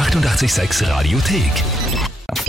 886 Radiothek.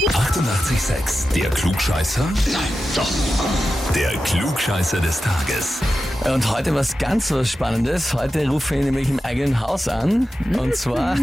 88,6. Der Klugscheißer? Nein, doch. Der Klugscheißer des Tages. Und heute was ganz was Spannendes. Heute rufe ich nämlich im eigenen Haus an. Und zwar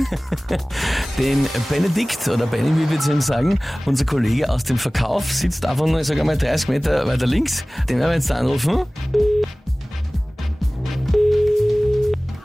den Benedikt oder Benny, wie wir zu ihm sagen. Unser Kollege aus dem Verkauf sitzt einfach nur, ich sag einmal, 30 Meter weiter links. Den werden wir jetzt anrufen.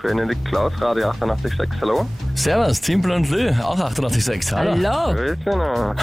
Benedikt Klaus, Radio 886, hallo. Servus, Timpel und Lü, auch 886. Hallo. Hallo. Grüße.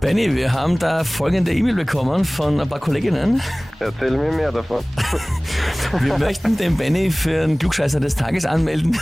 Benny, wir haben da folgende E-Mail bekommen von ein paar Kolleginnen. Erzähl mir mehr davon. Wir möchten den Benny für einen Klugscheißer des Tages anmelden,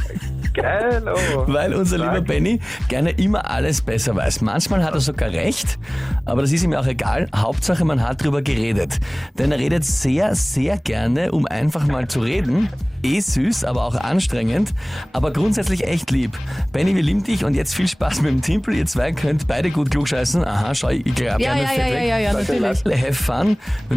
Geil, oh. weil unser lieber Danke. Benny gerne immer alles besser weiß. Manchmal hat er sogar recht, aber das ist ihm auch egal. Hauptsache, man hat drüber geredet. Denn er redet sehr, sehr gerne, um einfach mal zu reden. Eh süß, aber auch anstrengend, aber grundsätzlich echt lieb. Benny, wir lieben dich und jetzt viel Spaß mit dem Timpel. Ihr zwei könnt beide gut klugscheißen. Aha, schau, ich glaube, Ja, ja, ja, ja, ja, ja, natürlich. Have fun. Wir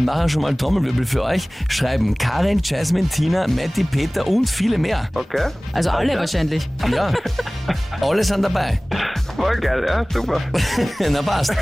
machen schon mal Trommelwirbel für euch. Schreiben Karin, Jasmine, Tina, Matti, Peter und viele mehr. Okay, Also alle wahrscheinlich. Ja, alle sind dabei. voll geil, ja, super. Na passt.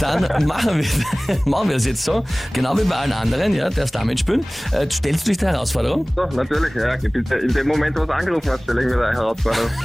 Dann machen wir, machen wir es jetzt so. Genau wie bei allen anderen, ja, darfst damit spielen. Äh, stellst du dich der Herausforderung? So, natürlich, ja. bitte. In dem Moment, wo du angerufen hast, stelle ich mir da eine Herausforderung.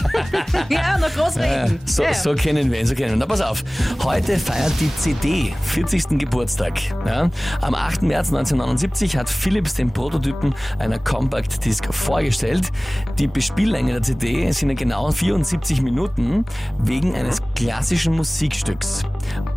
Ja, noch groß Ja, reden. so, Ja. so kennen wir ihn, so kennen wir ihn. Na pass auf, heute feiert die CD 40. Geburtstag. Ja. Am 8. März 1979 hat Philips den Prototypen einer Compact Disc vorgestellt. Die Bespiellänge der CD sind ja genau 74 Minuten wegen eines klassischen Musikstücks.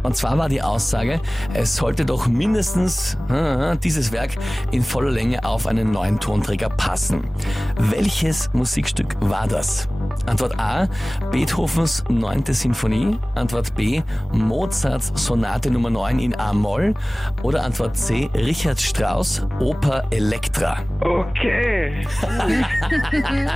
Und zwar war die Aussage, es sollte doch mindestens äh, dieses Werk in voller Länge auf einen neuen Tonträger passen. Welches Musikstück war das? Antwort A, Beethovens 9. Sinfonie. Antwort B, Mozarts Sonate Nummer 9 in A-Moll. Oder Antwort C, Richard Strauss, Oper Elektra. Okay,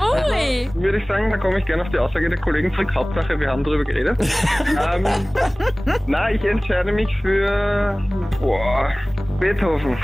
Ui. würde ich sagen, da komme ich gerne auf die Aussage der Kollegen zurück. Hauptsache, wir haben darüber geredet. ähm, na, ich entscheide mich für boah, Beethoven.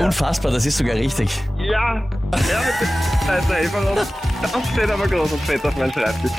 Unfassbar, das ist sogar richtig. Ja, ja, mit dem Scheißer warum? Das steht aber groß und fett auf meinem Schreibtisch.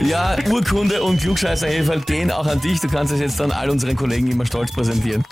Ja, Urkunde und klugscheißer Hilfe, den auch an dich. Du kannst es jetzt dann all unseren Kollegen immer stolz präsentieren.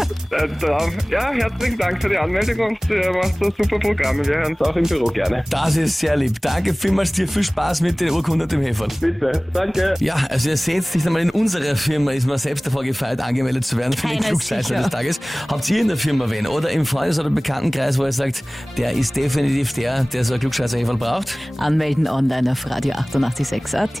Äh, Traum. Ja, herzlichen Dank für die Anmeldung und äh, machst du super Programme. Wir hören es auch im Büro gerne. Das ist sehr lieb. Danke vielmals dir. Viel Spaß mit den Urkunden und dem Heferl. Bitte, danke. Ja, also ihr seht, nicht einmal in unserer Firma ist man selbst davor gefeiert, angemeldet zu werden für den Keiner ist Klugscheißer sicher. des Tages. Habt ihr in der Firma wen oder im Freundes- oder Bekanntenkreis, wo ihr sagt, der ist definitiv der, der so ein klugscheißer braucht? Anmelden online auf Radio 886 AT.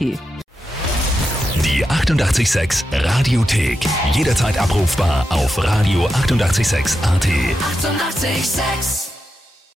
Die 88,6 Radiothek. Jederzeit abrufbar auf radio886.at. 88,6. Eighty-eight, sex.